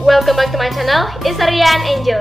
welcome back to my channel, it's Rian Angel.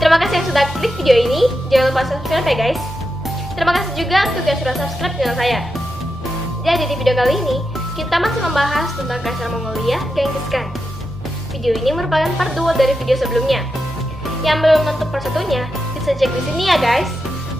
Terima kasih yang sudah klik video ini, jangan lupa subscribe ya guys. Terima kasih juga untuk yang sudah subscribe channel saya. Jadi di video kali ini, kita masih membahas tentang Kaisar Mongolia, Genghis Khan. Video ini merupakan part 2 dari video sebelumnya. Yang belum nonton part satunya, bisa cek di sini ya guys.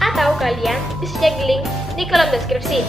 Atau kalian bisa cek link di kolom deskripsi.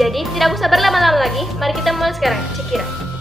Jadi tidak usah berlama-lama lagi, mari kita mulai sekarang. Cekira.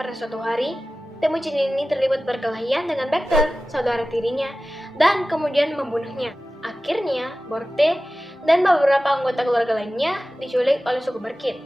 Pada suatu hari, Temujin ini terlibat perkelahian dengan Bekter, saudara tirinya, dan kemudian membunuhnya. Akhirnya, Borte dan beberapa anggota keluarga lainnya diculik oleh suku Merkit.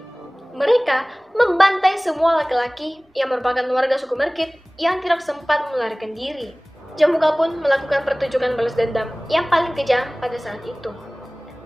Mereka membantai semua laki-laki yang merupakan warga suku Merkit yang tidak sempat melarikan diri. Jamuka pun melakukan pertunjukan balas dendam yang paling kejam pada saat itu.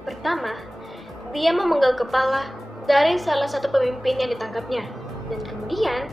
Pertama, dia memenggal kepala dari salah satu pemimpin yang ditangkapnya. Dan kemudian,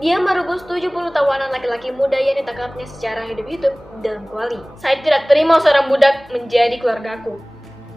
dia merebus 70 tawanan laki-laki muda yang ditangkapnya secara hidup-hidup dalam kuali. Saya tidak terima seorang budak menjadi keluargaku.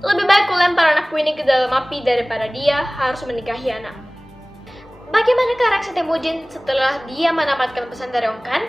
Lebih baik kulempar anakku ini ke dalam api daripada dia harus menikahi anak. Bagaimana reaksi Temujin setelah dia mendapatkan pesan dari Ongkan?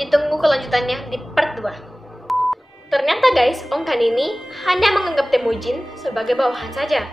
Ditunggu kelanjutannya di part 2. Ternyata guys, Ongkan ini hanya menganggap Temujin sebagai bawahan saja.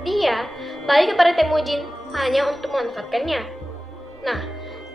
Dia baik kepada Temujin hanya untuk memanfaatkannya. Nah,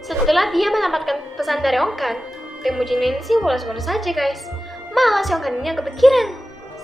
setelah dia mendapatkan pesan dari Ongkan, Temujin ini sih wolos-wolos saja guys. Malah si Ongkan ini kepikiran.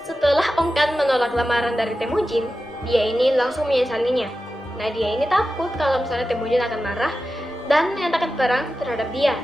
Setelah Ongkan menolak lamaran dari Temujin, dia ini langsung menyesalinya. Nah, dia ini takut kalau misalnya Temujin akan marah dan menyatakan perang terhadap dia.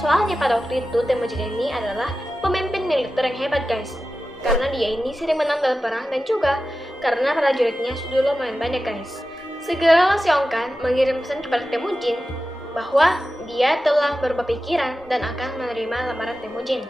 Soalnya pada waktu itu Temujin ini adalah pemimpin militer yang hebat guys. Karena dia ini sering menang dalam perang dan juga karena prajuritnya sudah lumayan banyak guys. Segeralah si Ongkan mengirim pesan kepada Temujin bahwa dia telah berubah pikiran dan akan menerima lamaran Temujin.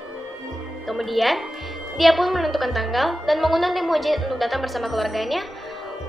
Kemudian, dia pun menentukan tanggal dan mengundang Temujin untuk datang bersama keluarganya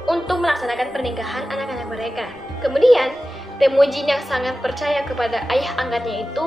untuk melaksanakan pernikahan anak-anak mereka. Kemudian, Temujin yang sangat percaya kepada ayah angkatnya itu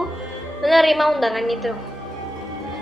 menerima undangan itu.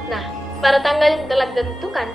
Nah, pada tanggal yang telah ditentukan,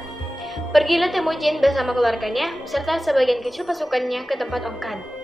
pergilah Temujin bersama keluarganya beserta sebagian kecil pasukannya ke tempat Ongkan.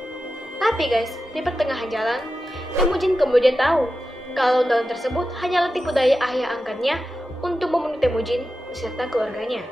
Tapi guys, di pertengahan jalan, Temujin kemudian tahu kalau undangan tersebut hanyalah tipu daya ayah angkatnya untuk membunuh Temujin beserta keluarganya.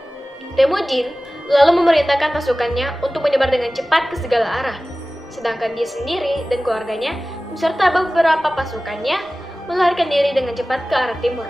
Temujin lalu memerintahkan pasukannya untuk menyebar dengan cepat ke segala arah. Sedangkan dia sendiri dan keluarganya beserta beberapa pasukannya melarikan diri dengan cepat ke arah timur.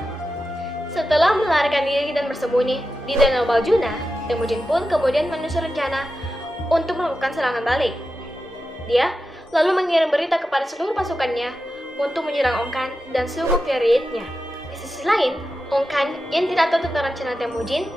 Setelah melarikan diri dan bersembunyi di Danau Baljuna, Temujin pun kemudian menyusun rencana untuk melakukan serangan balik. Dia lalu mengirim berita kepada seluruh pasukannya untuk menyerang Ongkan dan suku Keriitnya. Di sisi lain, Ongkan yang tidak tahu tentang rencana Temujin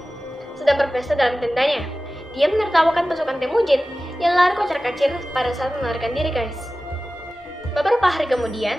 sedang berpesta dalam tendanya. Dia menertawakan pasukan Temujin yang lari kocar-kacir pada saat melarikan diri guys. Beberapa hari kemudian,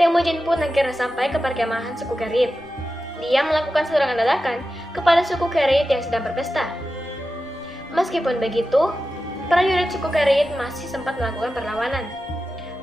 Temujin pun akhirnya sampai ke perkemahan suku Kerit. Dia melakukan serangan dadakan kepada suku Kerit yang sedang berpesta. Meskipun begitu, prajurit suku Kerit masih sempat melakukan perlawanan.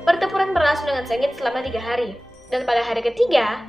Pertempuran berlangsung dengan sengit selama tiga hari, dan pada hari ketiga,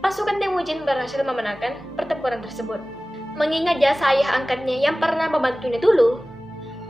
pasukan Temujin berhasil memenangkan pertempuran tersebut. Mengingat jasa ayah angkatnya yang pernah membantunya dulu,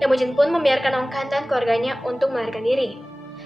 Temujin pun membiarkan Ongkan dan keluarganya untuk melarikan diri.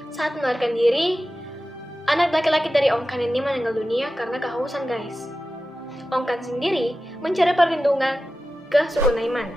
Saat melarikan diri, anak laki-laki dari Ongkan ini meninggal dunia karena kehausan guys. Ongkan sendiri mencari perlindungan ke suku Naiman.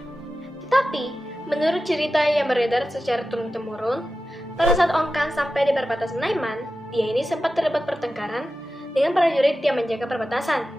Tetapi, menurut cerita yang beredar secara turun-temurun, pada saat Ongkan sampai di perbatasan Naiman, dia ini sempat terlibat pertengkaran dengan prajurit yang menjaga perbatasan.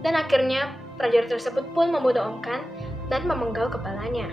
Dan akhirnya, prajurit tersebut pun membunuh Ongkan dan memenggal kepalanya.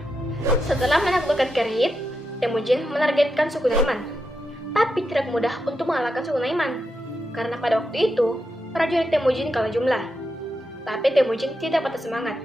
Setelah menaklukkan Kerit, Temujin menargetkan suku Naiman. Tapi tidak mudah untuk mengalahkan suku Naiman, karena pada waktu itu, prajurit Temujin kalah jumlah. Tapi Temujin tidak patah semangat.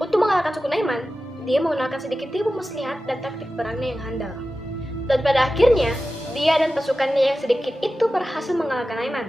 Untuk mengalahkan suku Naiman, dia menggunakan sedikit tipu muslihat dan taktik perangnya yang handal. Dan pada akhirnya, dia dan pasukannya yang sedikit itu berhasil mengalahkan Naiman.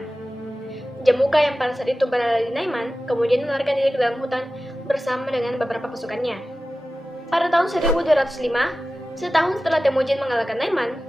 Jamuka yang pada saat itu berada di Naiman kemudian melarikan diri ke dalam hutan bersama dengan beberapa pasukannya. Pada tahun 1205, setahun setelah Temujin mengalahkan Naiman,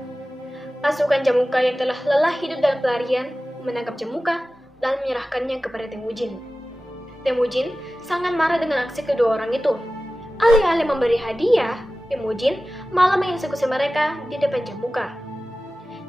pasukan Jamuka yang telah lelah hidup dalam pelarian menangkap Jamuka dan menyerahkannya kepada Temujin. Temujin sangat marah dengan aksi kedua orang itu. Alih-alih memberi hadiah, Temujin malah mengeksekusi mereka di depan Jamuka.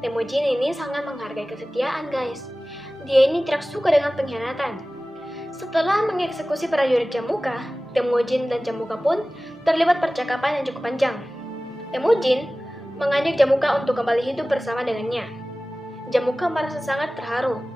Temujin ini sangat menghargai kesetiaan guys. Dia ini tidak suka dengan pengkhianatan. Setelah mengeksekusi prajurit Jamuka, Temujin dan Jamuka pun terlibat percakapan yang cukup panjang. Temujin mengajak Jamuka untuk kembali hidup bersama dengannya. Jamuka merasa sangat terharu,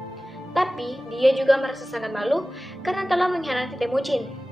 tapi dia juga merasa sangat malu karena telah mengkhianati Temujin.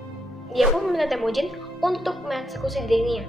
Dia pun meminta Temujin untuk mengeksekusi dirinya.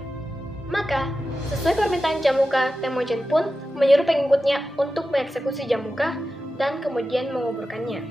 Maka, sesuai permintaan Jamuka, Temujin pun menyuruh pengikutnya untuk mengeksekusi Jamuka dan kemudian menguburkannya.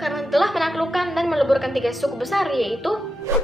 Karena telah menaklukkan dan meleburkan tiga suku besar yaitu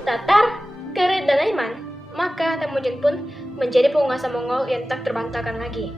Tatar, Keret, dan Aiman, maka Temujin pun menjadi penguasa Mongol yang tak terbantahkan lagi.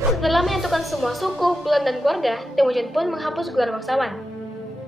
Setelah menyatukan semua suku, klan, dan keluarga, Temujin pun menghapus gelar bangsawan.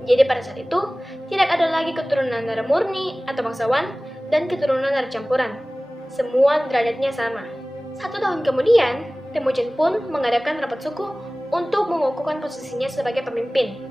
Jadi pada saat itu, tidak ada lagi keturunan darah murni atau bangsawan dan keturunan darah campuran, semua derajatnya sama. Satu tahun kemudian, Temujin pun mengadakan rapat suku untuk mengukuhkan posisinya sebagai pemimpin.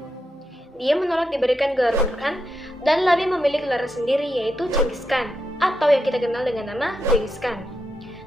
Dia menolak diberikan gelar Burhan dan lebih memilih gelar sendiri yaitu Genghis Khan atau yang kita kenal dengan nama Genghis Khan.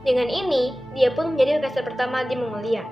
Dengan ini, dia pun menjadi kaisar pertama di Mongolia.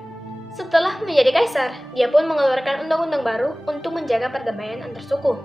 Setelah menjadi kaisar, dia pun mengeluarkan undang-undang baru untuk menjaga perdamaian antar suku,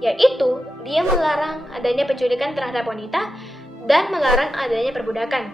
yaitu dia melarang adanya penculikan terhadap wanita dan melarang adanya perbudakan.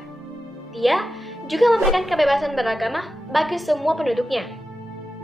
Dia juga memberikan kebebasan beragama bagi semua penduduknya.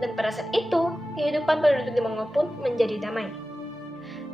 Dan pada saat itu, kehidupan penduduk di Mongol pun menjadi damai.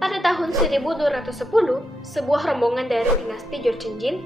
Pada tahun 1210, sebuah rombongan dari dinasti Jurchenjin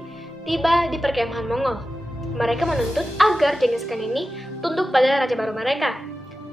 tiba di perkemahan Mongol. Mereka menuntut agar Genghis Khan ini tunduk pada raja baru mereka.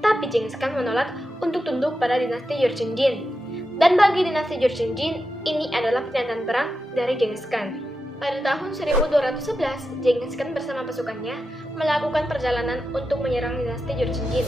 Tapi Genghis Khan menolak untuk tunduk pada dinasti Jurchenjin. Dan bagi dinasti Jurchenjin, ini adalah pernyataan perang dari Genghis Khan. Pada tahun 1211, Genghis Khan bersama pasukannya melakukan perjalanan untuk menyerang dinasti Jurchenjin.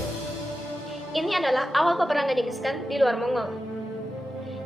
Ini adalah awal peperangan Genghis Khan di luar Mongol.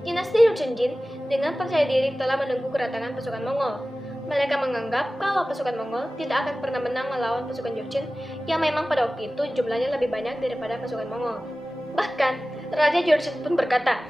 Dinasti Jurchenjin dengan percaya diri telah menunggu kedatangan pasukan Mongol. Mereka menganggap kalau pasukan Mongol tidak akan pernah menang melawan pasukan Jurchen yang memang pada waktu itu jumlahnya lebih banyak daripada pasukan Mongol. Bahkan, Raja Jurchen pun berkata,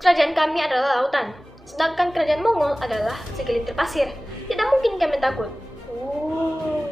Kerajaan kami adalah lautan, Sedangkan kerajaan Mongol adalah segelintir pasir. Tidak mungkin kami takut. Uh.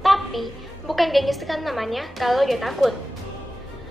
Tapi, bukan Genghis Khan namanya kalau dia takut.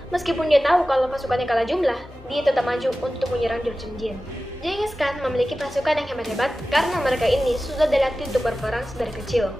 Meskipun dia tahu kalau pasukannya kalah jumlah, dia tetap maju untuk menyerang Jurchenjin. Genghis Khan memiliki pasukan yang hebat-hebat karena mereka ini sudah dilatih untuk berperang sedari kecil.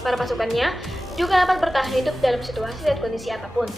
Para pasukannya juga dapat bertahan hidup dalam situasi dan kondisi apa pun.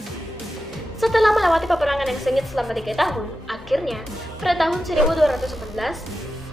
Setelah melewati peperangan yang sengit selama tiga tahun, akhirnya pada tahun 1211,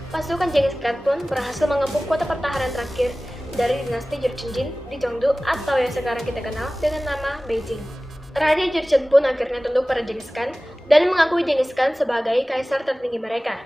pasukan Genghis Khan pun berhasil mengepung kota pertahanan terakhir dari dinasti Jurchenjin di Chengdu atau yang sekarang kita kenal dengan nama Beijing. Raja Jurchen pun akhirnya tunduk pada Genghis Khan dan mengakui Genghis Khan sebagai kaisar tertinggi mereka.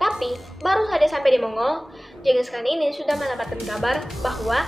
Tapi, baru saja sampai di Mongol, Genghis Khan ini sudah mendapatkan kabar bahwa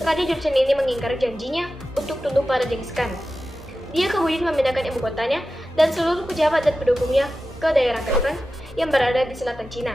Raja Jurchen ini mengingkari janjinya untuk tunduk pada Genghis Khan. Dia kemudian memindahkan ibu kotanya dan seluruh pejabat dan pendukungnya ke daerah Kaifeng yang berada di selatan Cina.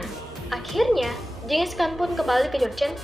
Akhirnya, Genghis Khan pun kembali ke Jurchen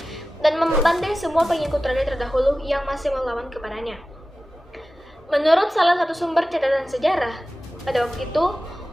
dan membantai semua pengikut raja terdahulu yang masih melawan kepadanya. Menurut salah satu sumber catatan sejarah, pada waktu itu,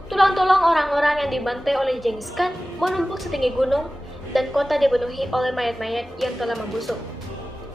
tulang-tulang orang-orang yang dibantai oleh Genghis Khan menumpuk setinggi gunung dan kota dipenuhi oleh mayat-mayat yang telah membusuk.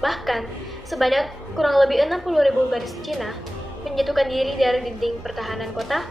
Bahkan, sebanyak kurang lebih 60.000 gadis Cina menjatuhkan diri dari dinding pertahanan kota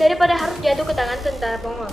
daripada harus jatuh ke tangan tentara Mongol.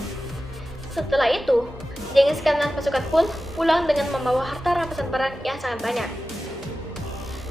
Setelah itu, Genghis Khan dan pasukan pun pulang dengan membawa harta rampasan perang yang sangat banyak.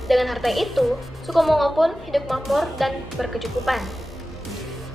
Dengan harta itu, suku Mongol pun hidup makmur dan berkecukupan.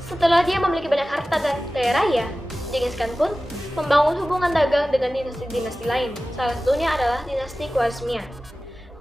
Setelah dia memiliki banyak harta dan kaya raya, Genghis Khan pun membangun hubungan dagang dengan dinasti-dinasti lain. Salah satunya adalah dinasti Khwarezmia.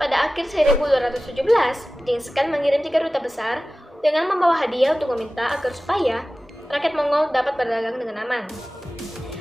Pada akhir 1217, Genghis Khan mengirim tiga duta besar dengan membawa hadiah untuk meminta agar supaya rakyat Mongol dapat berdagang dengan aman.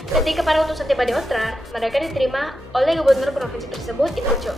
Ketika para utusan tiba di Otrar, mereka diterima oleh gubernur provinsi tersebut, Inalchuk.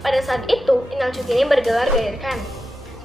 Pada saat itu, Inalchuk ini bergelar Gair Khan.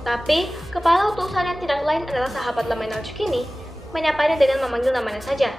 Tapi, kepala utusan yang tidak lain adalah sahabat lama Inalchuk ini, menyapanya dengan memanggil namanya saja.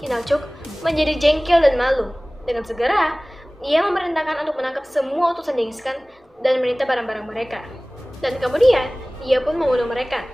Inalchuk menjadi jengkel dan malu. Dengan segera, ia memerintahkan untuk menangkap semua utusan Genghis Khan dan meminta barang-barang mereka. Dan kemudian, ia pun membunuh mereka.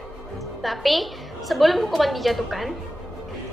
Tapi, sebelum hukuman dijatuhkan,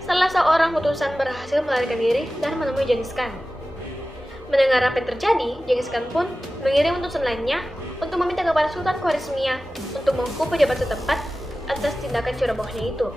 salah seorang utusan berhasil melarikan diri dan menemui Genghis Khan. Mendengar apa yang terjadi, Genghis pun mengirim utusan lainnya untuk meminta kepada Sultan Khwarizmia untuk menghukum pejabat setempat atas tindakan curabohnya itu.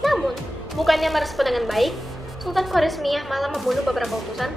Namun, bukannya merespon dengan baik, Sultan Khwarizmiyah malah membunuh beberapa utusan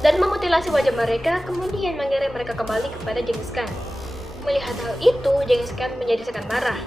dan memutilasi wajah mereka kemudian mengirim mereka kembali kepada Genghis Khan. Melihat hal itu, Genghis Khan menjadi sangat marah.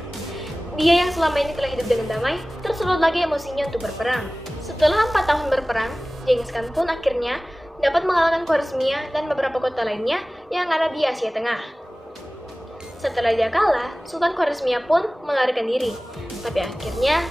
Dia yang selama ini telah hidup dengan damai, tersulut lagi emosinya untuk berperang. Setelah empat tahun berperang, Genghis Khan pun akhirnya dapat mengalahkan Khwarizmiyah dan beberapa kota lainnya yang ada di Asia Tengah. Setelah dia kalah, Sultan Khwarizmiyah pun melarikan diri, tapi akhirnya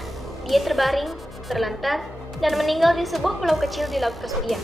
dia terbaring, terlantar, dan meninggal di sebuah pulau kecil di Laut Kaspia.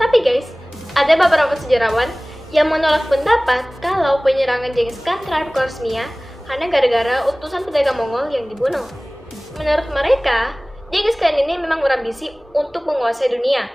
Tapi guys, ada beberapa sejarawan yang menolak pendapat kalau penyerangan Genghis Khan terhadap Khwarezmia hanya gara-gara utusan pedagang Mongol yang dibunuh. Menurut mereka, Genghis Khan ini memang berambisi untuk menguasai dunia.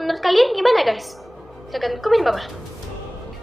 Menurut kalian gimana guys? Silahkan komen bawah.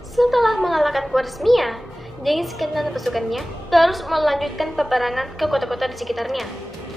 Setelah mengalahkan Khwarezmia, Genghis Khan dan pasukannya terus melanjutkan peperangan ke kota-kota di sekitarnya.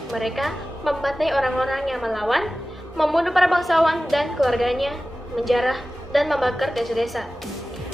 Mereka membantai orang-orang yang melawan, membunuh para bangsawan dan keluarganya, menjarah, dan membakar desa-desa.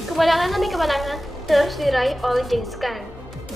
Kemenangan demi kemenangan terus diraih oleh Genghis Khan.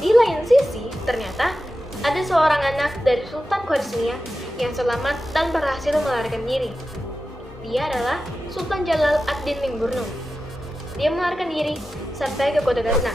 Di lain sisi, ternyata ada seorang anak dari Sultan Khwarizmiyah yang selamat dan berhasil melarikan diri. Dia adalah Sultan Jalal ad-Din Mingburnu. Dia melarikan diri sampai ke kota Gazna.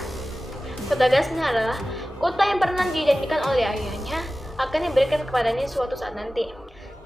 Kota Gazna adalah kota yang pernah dijanjikan oleh ayahnya akan diberikan kepadanya suatu saat nanti.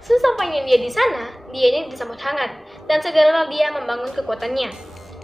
Sesampainya dia di sana, dia ini disambut hangat, dan segera dia membangun kekuatannya.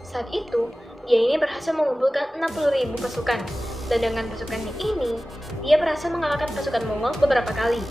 Saat itu, dia ini berhasil mengumpulkan 60.000 pasukan, dan dengan pasukannya ini, dia berhasil mengalahkan pasukan Mongol beberapa kali.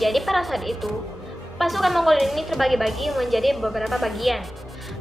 Jadi pada saat itu, pasukan Mongol ini terbagi-bagi menjadi beberapa bagian.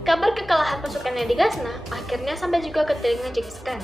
Kabar kekalahan pasukannya di Gazna akhirnya sampai juga ke telinga Genghis Khan.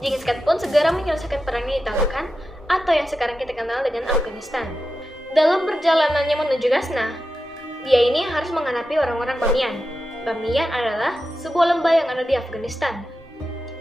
Genghis Khan pun segera menyelesaikan perangnya di Talokan atau yang sekarang kita kenal dengan Afghanistan. Dalam perjalanannya menuju Gazna, dia ini harus menghadapi orang-orang Bamiyan. Bamiyan adalah sebuah lembah yang ada di Afghanistan.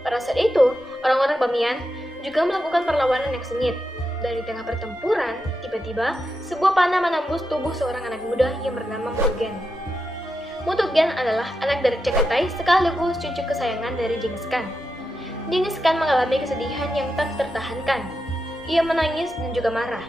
Pada saat itu, orang-orang Bamiyan juga melakukan perlawanan yang sengit. Dari tengah pertempuran, tiba-tiba sebuah panah menembus tubuh seorang anak muda yang bernama Mutugen. Mutugen adalah anak dari Cekatai sekaligus cucu kesayangan dari Genghis Khan. Genghis Khan mengalami kesedihan yang tak tertahankan ia menangis dan juga marah.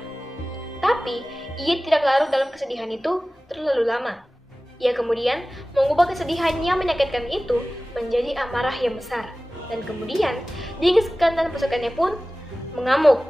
Tapi, ia tidak larut dalam kesedihan itu terlalu lama. Ia kemudian mengubah kesedihan yang menyakitkan itu menjadi amarah yang besar. Dan kemudian, Genghis Khan dan pasukannya pun mengamuk.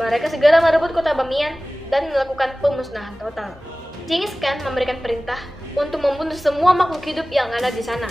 Mereka segera merebut kota Bamiyan dan melakukan pemusnahan total. Genghis Khan memberikan perintah untuk membunuh semua makhluk hidup yang ada di sana,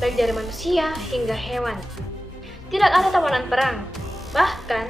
baik dari manusia hingga hewan. Tidak ada tawanan perang. Bahkan,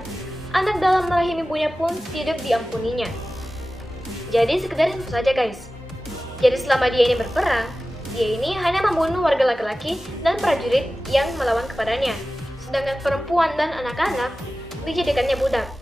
anak dalam rahim ibunya pun tidak diampuninya. Jadi sekedar itu saja guys. Jadi selama dia ini berperang, dia ini hanya membunuh warga laki-laki dan prajurit yang melawan kepadanya. Sedangkan perempuan dan anak-anak dijadikannya budak.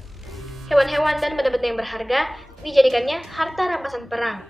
Hewan-hewan dan benda-benda yang berharga dijadikannya harta rampasan perang.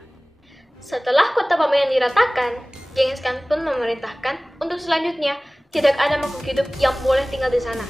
Setelah kota Bamiyan diratakan, Genghis Khan pun memerintahkan untuk selanjutnya tidak ada makhluk hidup yang boleh tinggal di sana.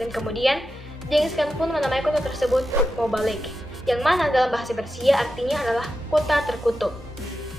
Dan kemudian Genghis Khan pun menamai kota tersebut Mobalik, yang mana dalam bahasa Persia artinya adalah kota terkutuk.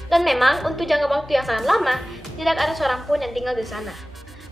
Dan memang untuk jangka waktu yang sangat lama, tidak ada seorang pun yang tinggal di sana.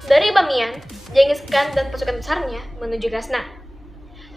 Dari Bamiyan, Genghis Khan dan pasukan besarnya menuju Gazna.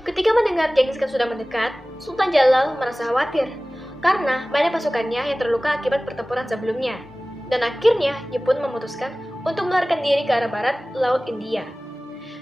Ketika mendengar Genghis Khan sudah mendekat, Sultan Jalal merasa khawatir karena banyak pasukannya yang terluka akibat pertempuran sebelumnya. Dan akhirnya, dia pun memutuskan untuk melarikan diri ke arah barat Laut India.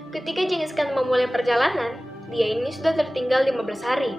Ketika Genghis Khan memulai perjalanan, dia ini sudah tertinggal 15 hari.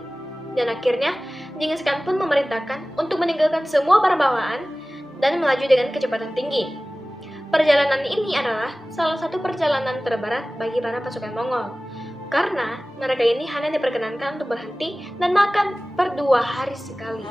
Dan akhirnya, Genghis Khan pun memerintahkan untuk meninggalkan semua barang bawaan dan melaju dengan kecepatan tinggi. Perjalanan ini adalah salah satu perjalanan terberat bagi para pasukan Mongol, karena mereka ini hanya diperkenankan untuk berhenti dan makan per dua hari sekali.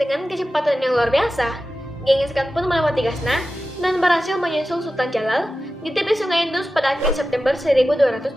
Dengan kecepatan yang luar biasa, Genghis Khan pun melewati Gazna dan berhasil menyusul Sultan Jalal di tepi sungai Indus pada akhir September 1221.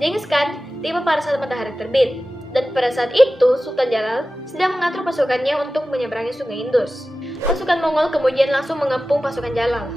Genghis Khan tiba pada saat matahari terbit, dan pada saat itu Sultan Jalal sedang mengatur pasukannya untuk menyeberangi sungai Indus. Pasukan Mongol kemudian langsung mengepung pasukan Jalal.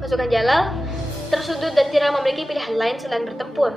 Pasukan Jalal tersudut dan tidak memiliki pilihan lain selain bertempur.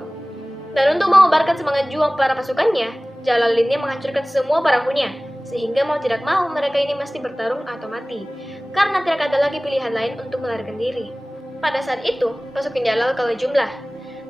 Dan untuk mengobarkan semangat juang para pasukannya, Jalal ini menghancurkan semua perahunya, sehingga mau tidak mau mereka ini mesti bertarung atau mati, karena tidak ada lagi pilihan lain untuk melarikan diri. Pada saat itu, pasukan Jalal kalah jumlah,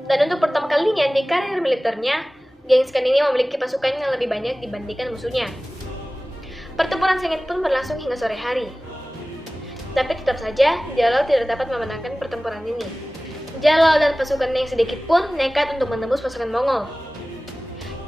dan untuk pertama kalinya di karir militernya, Genghis Khan ini memiliki pasukan yang lebih banyak dibandingkan musuhnya. Pertempuran sengit pun berlangsung hingga sore hari. Tapi tetap saja, Jalal tidak dapat memenangkan pertempuran ini. Jalal dan pasukannya yang sedikit pun nekat untuk menembus pasukan Mongol.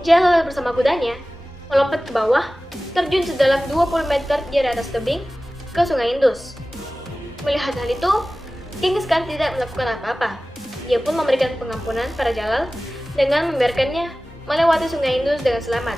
Jalal bersama kudanya melompat ke bawah, terjun sedalam 20 meter di atas tebing ke sungai Indus. Melihat hal itu, Genghis Khan tidak melakukan apa-apa. Dia pun memberikan pengampunan pada Jalal dengan membiarkannya melewati sungai Indus dengan selamat.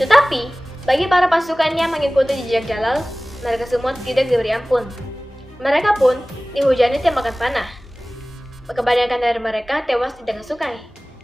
Tetapi, bagi para pasukannya mengikuti jejak Jalal, mereka semua tidak diberi ampun. Mereka pun dihujani tembakan panah. Kebanyakan dari mereka tewas di tengah sungai.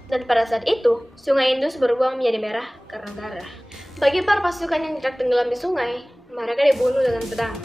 Dan pada saat itu, sungai Indus berubah menjadi merah karena darah. Bagi para pasukan yang tidak tenggelam di sungai, mereka dibunuh dengan pedang.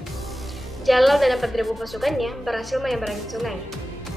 Jalal dan 4.000 pasukannya berhasil menyeberangi sungai.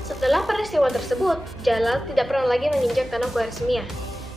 Setelah peristiwa tersebut, Jalal tidak pernah lagi menginjak tanah Khwarezmia.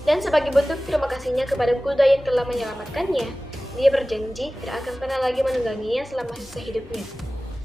Dan sebagai bentuk terima kasihnya kepada kuda yang telah menyelamatkannya, dia berjanji tidak akan pernah lagi menungganginya selama sisa hidupnya.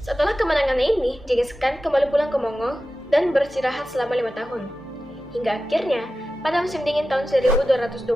Setelah kemenangan ini, Genghis Khan kembali pulang ke Mongol dan beristirahat selama lima tahun. Hingga akhirnya, pada musim dingin tahun 1226,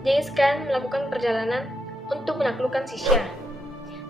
Genghis Khan melakukan perjalanan untuk menaklukkan Sisya.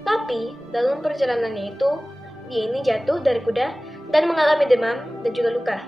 Tapi, dalam perjalanannya itu, dia ini jatuh dari kuda dan mengalami demam dan juga luka.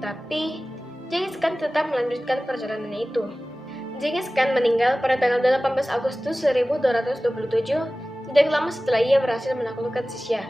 Tapi, Genghis Khan tetap melanjutkan perjalanannya itu. Genghis Khan meninggal pada tanggal 18 Agustus 1227, tidak lama setelah ia berhasil menaklukkan Sisya.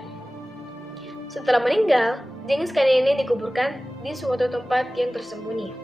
Setelah meninggal, Genghis Khan ini dikuburkan di suatu tempat yang tersembunyi.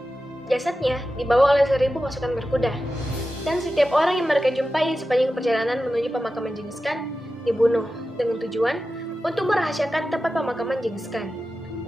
Jasadnya dibawa oleh seribu pasukan berkuda, dan setiap orang yang mereka jumpai sepanjang perjalanan menuju pemakaman Genghis Khan dibunuh dengan tujuan untuk merahasiakan tempat pemakaman Genghis Khan.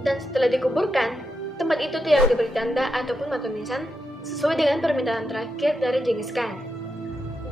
Dan setelah dikuburkan, tempat itu tidak diberi tanda ataupun batu nisan sesuai dengan permintaan terakhir dari Genghis Khan.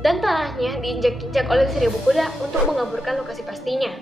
Dan tanahnya diinjak-injak oleh seribu kuda untuk mengaburkan lokasi pastinya.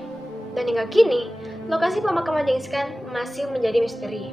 Dan hingga kini, lokasi pemakaman Genghis Khan masih menjadi misteri.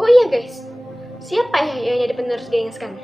Oh iya guys, siapa ya yang jadi penerus Genghis Khan?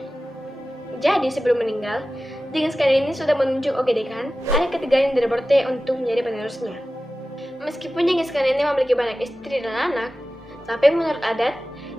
Jadi sebelum meninggal, Genghis Khan ini sudah menunjuk Ogede Khan, anak ketiga yang dari Borte untuk menjadi penerusnya. Meskipun Genghis Khan ini memiliki banyak istri dan anak, tapi menurut adat,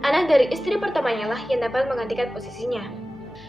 anak dari istri pertamanya lah yang dapat menggantikan posisinya.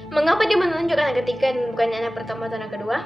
Mengapa dia menunjuk anak ketiga dan bukan anak pertama dan anak kedua?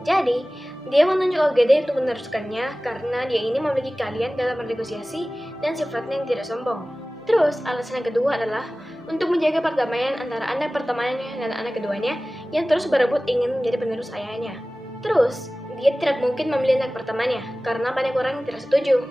Jadi, dia menunjuk Ogede untuk meneruskannya karena dia ini memiliki kalian dalam bernegosiasi dan sifatnya yang tidak sombong. Terus, alasan yang kedua adalah untuk menjaga perdamaian antara anak pertamanya dan anak keduanya yang terus berebut ingin menjadi penerus ayahnya. Terus, dia tidak mungkin memilih anak pertamanya karena banyak orang yang tidak setuju.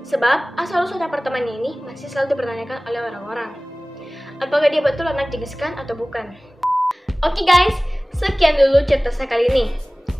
Sebab, asal-usul pertamanya ini masih selalu dipertanyakan oleh orang-orang. Apakah dia betul anak Genghis Khan atau bukan? Oke okay guys, sekian dulu cerita saya kali ini.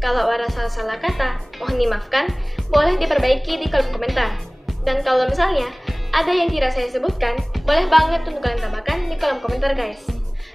Kalau ada salah-salah kata, mohon dimaafkan, boleh diperbaiki di kolom komentar. Dan kalau misalnya ada yang tidak saya sebutkan, boleh banget untuk kalian tambahkan di kolom komentar guys.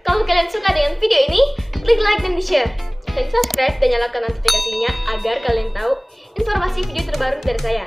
Kalau kalian suka dengan video ini, klik like dan di share. Klik subscribe dan nyalakan notifikasinya agar kalian tahu informasi video terbaru dari saya.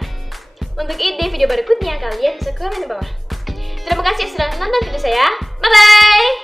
Untuk ide video berikutnya, kalian bisa komen di bawah. Terima kasih sudah nonton video saya. Bye-bye!